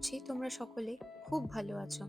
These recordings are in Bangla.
করছি, তোমরা সকলে খুব ভালো আছো।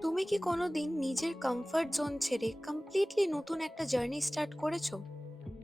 তুমি কি কোনোদিন নিজের কমফর্ট জোন ছেড়ে কমপ্লিটলি নতুন একটা জার্নি স্টার্ট করেছ?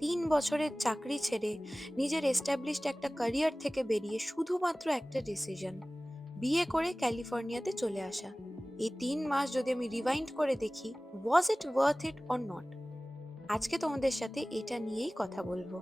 তিন বছরের চাকরি ছেড়ে নিজের এস্টাবলিশড একটা ক্যারিয়ার থেকে বেরিয়ে শুধুমাত্র একটা ডিসিশন বিয়ে করে ক্যালিফোর্নিয়াতে চলে আসা। এই তিন মাস যদি আমি রিভাইন্ড করে দেখি was it worth it or not আজকে তোমাদের সাথে এটা নিয়েই কথা বলব।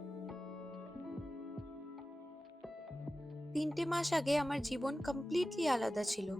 তিনটে মাস আগে আমার জীবন কমপ্লিটলি আলাদা ছিল।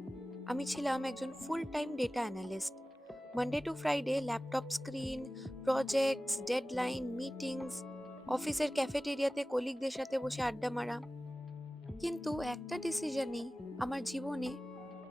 আমি ছিলাম একজন full time data analyst Monday to Friday laptop screen projects deadline meetings অফিসের ক্যাফেটেরিয়াতে কলিগদের সাথে বসে আড্ডা মারা। কিন্তু একটা ডিসিশনেই আমার জীবনে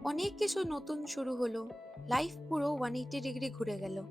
অনেক কিছু নতুন শুরু হলো। লাইফ পুরো ওয়ান এইটি ডিগ্রি ঘুরে গেল।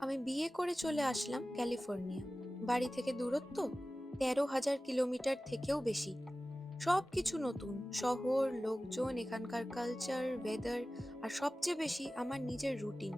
আমি বিয়ে করে চলে আসলাম ক্যালিফোর্নিয়া বাড়ি থেকে দূরত্ব তেরো হাজার কিলোমিটার থেকেও বেশি। সব কিছু নতুন। শহর, লোকজন, এখানকার কালচার ওয়েদার আর সবচেয়ে বেশি আমার নিজের রুটিন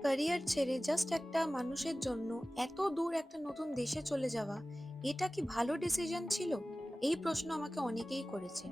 ক্যারিয়ার ছেড়ে জাস্ট একটা মানুষের জন্য এত দূর একটা নতুন দেশে চলে যাওয়া, এটা কি ভালো ডিসিশন ছিল? এই প্রশ্ন আমাকে অনেকেই করেছে।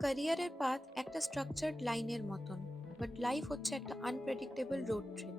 ক্যারিয়ারের পাথ একটা স্ট্রাকচার্ড লাইনের মতন বাট লাইফ হচ্ছে একটা আনপ্রেডিক্টেবল রোড ট্রিপ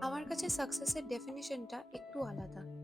আমার কাছে সাকসেসের ডেফিনিশনটা একটু আলাদা।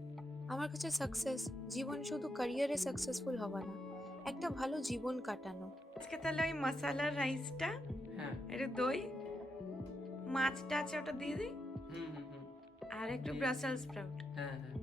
আমার কাছে সাকসেস জীবন শুধু ক্যারিয়ারে সাকসেসফুল হওয়া না একটা ভালো জীবন কাটানো। আজকে তাহলে ওই মশালার রাইসটা হ্যাঁ। একটু দই মাছটা আছে ওটা দিয়ে দিই হুম হুম হুম। আর একটু দিয়ে- ব্রাসেল স্প্রাউট হ্যাঁ হ্যাঁ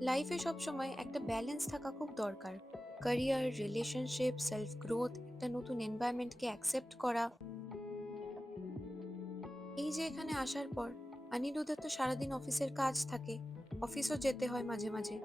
লাইফে সবসময় একটা ব্যালেন্স থাকা খুব দরকার। ক্যারিয়ার রিলেশনশিপ সেলফ গ্রোথ একটা নতুন এনভায়রনমেন্টকে অ্যাকসেপ্ট করা। এই যে এখানে আসার পর অনিরুদ্ধের তো সারাদিন অফিসের কাজ থাকে। অফিসও যেতে হয় মাঝে মাঝে।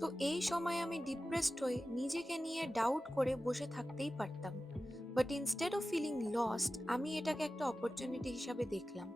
তো এই সময় আমি ডিপ্রেসড হয়ে নিজেকে নিয়ে ডাউট করে বসে থাকতেই পারতাম। But instead of feeling lost আমি এটাকে একটা অপরচুনিটি হিসাবে দেখলাম।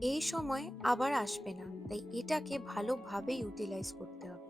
এই সময় আবার আসবে না, তাই এটাকে ভালোভাবে ইউটিলাইজ করতে হবে।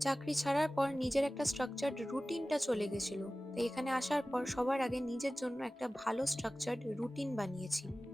চাকরি ছাড়ার পর নিজের একটা স্ট্রাকচার্ড রুটিনটা চলে গেছিল, তাই এখানে আসার পর সবার আগে নিজের জন্য একটা ভালো স্ট্রাকচার্ড রুটিন বানিয়েছি।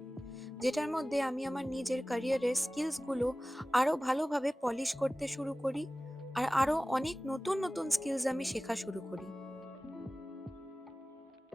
যেটার মধ্যে আমি আমার নিজের ক্যারিয়ারের স্কিলসগুলো আরও ভালোভাবে পলিশ করতে শুরু করি আর আরও অনেক নতুন নতুন স্কিলস আমি শেখা শুরু করি।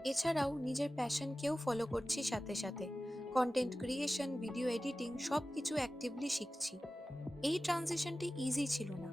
এছাড়াও নিজের প্যাশনকেও ফলো করছি সাথে সাথে। কন্টেন্ট ক্রিয়েশন ভিডিও এডিটিং সব কিছু অ্যাক্টিভলি শিখছি। এই ট্রানজিশনটি ইজি ছিল না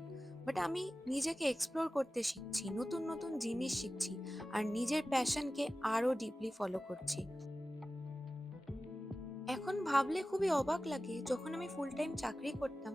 বাট আমি নিজেকে এক্সপ্লোর করতে শিখছি, নতুন নতুন জিনিস শিখছি আর নিজের প্যাশনকে আরও ডিপলি ফলো করছি। এখন ভাবলে খুবই অবাক লাগে যখন আমি ফুল টাইম চাকরি করতাম।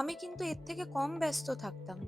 আমি কিন্তু এর থেকে কম ব্যস্ত থাকতাম।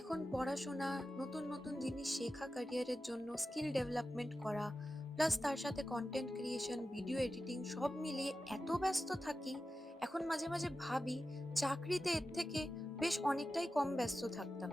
এখন পড়াশোনা, নতুন নতুন জিনিস শেখা ক্যারিয়ারের জন্য স্কিল ডেভেলপমেন্ট করা প্লাস তার সাথে কন্টেন্ট ক্রিয়েশন ভিডিও এডিটিং সব মিলিয়ে এত ব্যস্ত থাকি, এখন মাঝে মাঝে ভাবি চাকরিতে এর থেকে বেশ অনেকটাই কম ব্যস্ত থাকতাম।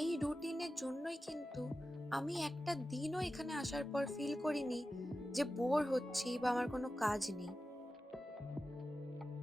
এই রুটিনের জন্যই কিন্তু আমি একটা দিনও এখানে আসার পর ফিল করিনি যে বোর হচ্ছি বা আমার কোনো কাজ নেই।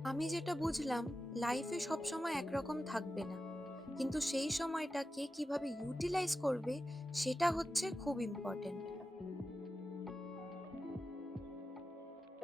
আমি যেটা বুঝলাম লাইফে সবসময় একরকম থাকবে না। কিন্তু সেই সময়টা কে কীভাবে ইউটিলাইজ করবে, সেটা হচ্ছে খুব ইম্পর্টেন্ট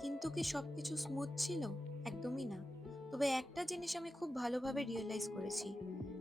কিন্তু কি সবকিছু স্মুথ ছিল? একদমই না। তবে একটা জিনিস আমি খুব ভালোভাবে রিয়েলাইজ করেছি।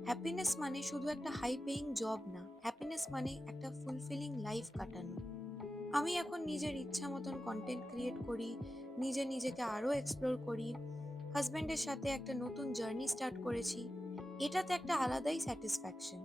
হ্যাপিনেস মানে শুধু একটা হাই পেইং জব না। হ্যাপিনেস মানে একটা ফুলফিলিং লাইফ কাটানো। আমি এখন নিজের ইচ্ছা মতন কন্টেন্ট ক্রিয়েট করি, নিজে নিজেকে আরও এক্সপ্লোর করি। হাজব্যান্ডের সাথে একটা নতুন জার্নি স্টার্ট করেছি। এটাতে একটা আলাদাই স্যাটিসফ্যাকশন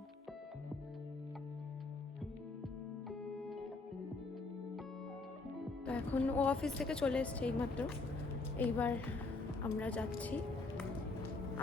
তো এখন ও অফিস থেকে চলে এসছে এইমাত্র। এইবার আমরা যাচ্ছি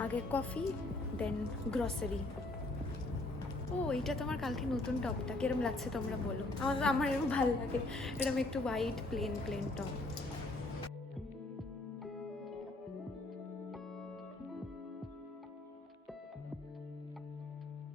আগে কফি দেন গ্রসারি ও, এইটা তোমার কালকে নতুন টপটা কিরম লাগছে তোমরা বলো? আমার আমার এরকম ভালো লাগে। এরকম একটু হোয়াইট প্লেন প্লেন টপ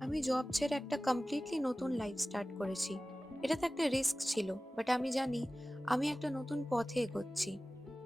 আমি জব ছেড়ে একটা কমপ্লিটলি নতুন লাইফ স্টার্ট করেছি। এটা তো একটা রিস্ক ছিল বাট আমি জানি আমি একটা নতুন পথে এগোচ্ছি।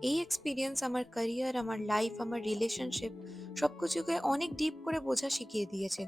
এই এক্সপিরিয়েন্স আমার ক্যারিয়ার আমার লাইফ আমার রিলেশনশিপ সব কিছুকে অনেক ডিপ করে বোঝা শিখিয়ে দিয়েছে।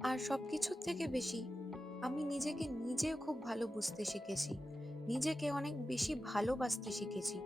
আর সব কিছুর থেকে বেশি আমি নিজেকে নিজে খুব ভালো বুঝতে শিখেছি। নিজেকে অনেক বেশি ভালোবাসতে শিখেছি।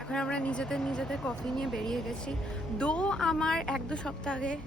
এখন আমরা নিজেদের নিজেদের কফি নিয়ে বেরিয়ে গেছি। দো আমার এক দু সপ্তাহ আগে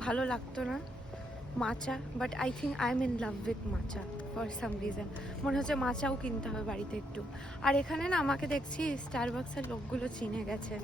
ভালো লাগতো না matcha but I think I am in love with matcha for some reason মনে হচ্ছে মাচাও কিনতে হবে বাড়িতে একটু। আর এখানে না আমাকে দেখছি স্টারবাক্সের লোকগুলো চিনে গেছে।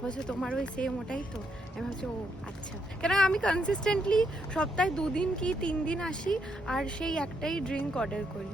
বলছে তোমার ওই সেম ওটাই তো? আমি ভাবছি ও আচ্ছা। কেন আমি কনসিস্টেন্টলি সপ্তাহে দুদিন কি তিন দিন আসি আর সেই একটাই ড্রিঙ্ক অর্ডার করি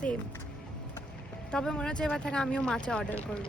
সেম তবে মনে হচ্ছে এবার থেকে আমিও মাচা অর্ডার করব।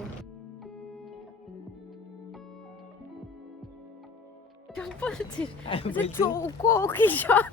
বলছিস বলছি। চৌকো কি সব?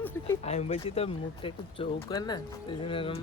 আমি বলছি তোর মুখটা একটু চৌকা না জন্য এরকম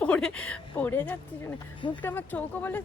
পড়ে পড়ে যাচ্ছি মুখটা আমার চৌকো বলে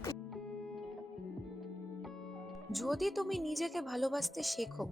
যদি তুমি নিজেকে ভালোবাসতে শেখো,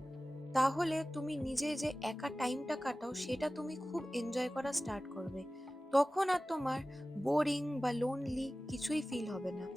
তাহলে তুমি নিজে যে একা টাইমটা কাটাও, সেটা তুমি খুব এনজয় করা স্টার্ট করবে। তখন আর তোমার বোরিং বা লোনলি কিছুই ফিল হবে না।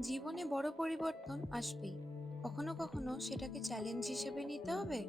জীবনে বড় পরিবর্তন আসবেই। কখনো কখনো সেটাকে চ্যালেঞ্জ হিসেবে নিতে হবে,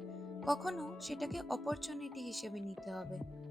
কখনো সেটাকে অপরচুনিটি হিসেবে নিতে হবে।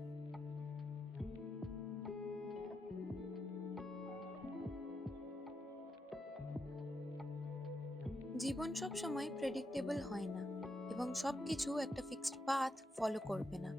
জীবন সব সময় প্রেডিক্টেবল হয় না এবং সব কিছু একটা ফিক্সড পাথ ফলো করবে না।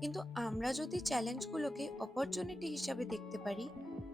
কিন্তু আমরা যদি চ্যালেঞ্জগুলোকে অপরচুনিটি হিসাবে দেখতে পারি,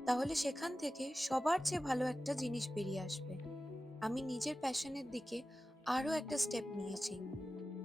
তাহলে সেখান থেকে সবার চেয়ে ভালো একটা জিনিস বেরিয়ে আসবে। আমি নিজের প্যাশনের দিকে আরও একটা স্টেপ নিয়েছি।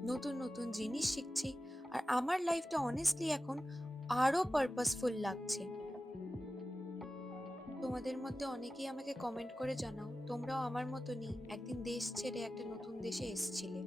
নতুন নতুন জিনিস শিখছি আর আমার লাইফটা অনেস্টলি এখন আরও পারপাসফুল লাগছে। তোমাদের মধ্যে অনেকেই আমাকে কমেন্ট করে জানাও, তোমরাও আমার মতনই একদিন দেশ ছেড়ে একটা নতুন দেশে এসেছিলে।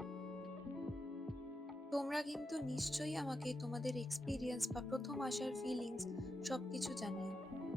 তোমরা কিন্তু নিশ্চয়ই আমাকে তোমাদের এক্সপিরিয়েন্স বা প্রথম আসার ফিলিংস সব কিছু জানিও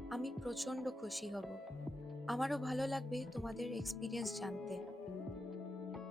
আমি প্রচণ্ড খুশি হব। আমারও ভালো লাগবে তোমাদের এক্সপিরিয়েন্স জানতে।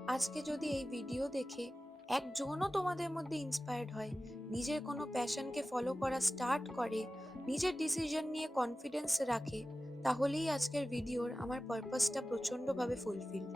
আজকে যদি এই ভিডিও দেখে একজনও তোমাদের মধ্যে ইন্সপায়ার্ড হয়, নিজের কোনো প্যাশনকে ফলো করা স্টার্ট করে, নিজের ডিসিশন নিয়ে কনফিডেন্স রাখে তাহলেই আজকের ভিডিওর আমার পারপাসটা প্রচণ্ডভাবে ফুলফিল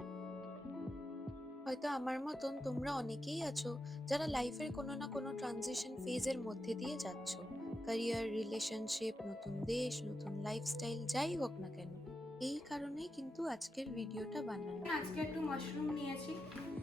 হয়তো আমার মতন তোমরা অনেকেই আছো যারা লাইফের কোনো না কোনো ট্রানজিশন ফেজের মধ্যে দিয়ে যাচ্ছ। ক্যারিয়ার রিলেশনশিপ নতুন দেশ নতুন লাইফস্টাইল যাই হোক না কেন এই কারণেই কিন্তু আজকের ভিডিওটা বানানো। আজকে একটু মাশরুম নিয়েছি।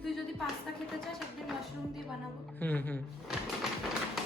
তুই যদি পাস্তা খেতে চাস একদিন মাশরুম দিয়ে বানাবো। হুম হুম।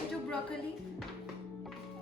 একটু ব্রকলি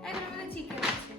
এখানে মানে চিকেন আছে।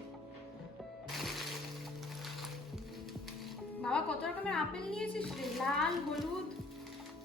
বাবা কত রকমের আপেল নিয়েছিস রে? লাল হলুদ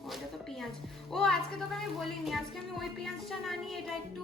ওটা তো পেঁয়াজ। ও আজকে তোকে আমি বলিনি আজকে আমি ওই পেঁয়াজটা না নিয়ে এটা একটু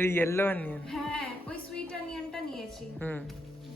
এই ইয়েলো অনিয়ন হ্যাঁ ওই সুইট অনিয়নটা নিয়েছি। হুম।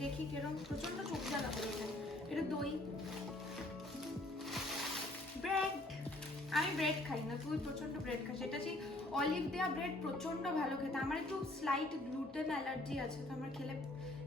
দেখি কিরম প্রচণ্ড চোখ জ্বালা করেছে এটা দই। ব্রেড আমি ব্রেড খাই না তুই প্রচণ্ড ব্রেড খাস। এটা যে অলিভ দেওয়া ব্রেড প্রচণ্ড ভালো খেতে। আমার একটু স্লাইট গ্লুটেন অ্যালার্জি আছে তো আমার খেলে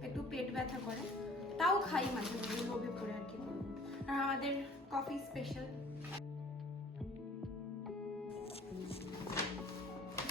একটু পেট ব্যথা করে। তাও খাই মাঝে মাঝে লোভে পড়ে আর আমাদের কফি স্পেশাল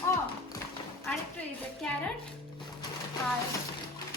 ও আরেকটা এই যে ক্যারেট আর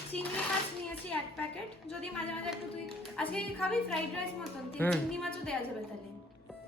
চিংড়ি মাছ নিয়েছি এক প্যাকেট যদি মাঝে মাঝে একটু তুই আজকে কি খাবি? ফ্রাইড রাইস মতন। চিংড়ি মাছও দেওয়া যাবে তাহলে।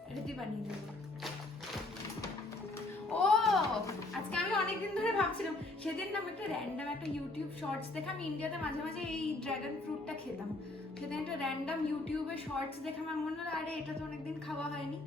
এটা তুই বানিয়ে দেবো ও আজকে আমি অনেকদিন ধরে ভাবছিলাম সেদিন না আমি একটা র্যান্ডম একটা ইউটিউব শর্টস দেখে আমি ইন্ডিয়াতে মাঝে মাঝে এই ড্রাগন ফ্রুটটা খেতাম। সেদিন একটা র্যান্ডম ইউটিউবে শর্টস দেখে আমার মনে হলো আরে এটা তো অনেকদিন খাওয়া হয়নি।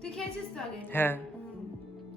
তুই খেয়েছিস তো আগে? হ্যাঁ।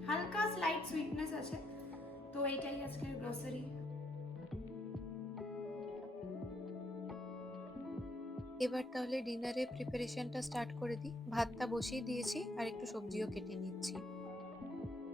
হালকা স্লাইট সুইটনেস আছে। তো এইটাই আজকের গ্রোসারি এবার তাহলে ডিনারে প্রিপারেশনটা স্টার্ট করে দিই। ভাতটা বসিয়ে দিয়েছি আর একটু সবজিও কেটে নিচ্ছি।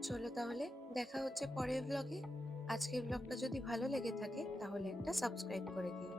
চলো তাহলে দেখা হচ্ছে পরের ব্লগে আজকের ব্লগটা যদি ভালো লেগে থাকে তাহলে একটা সাবস্ক্রাইব করে দিও।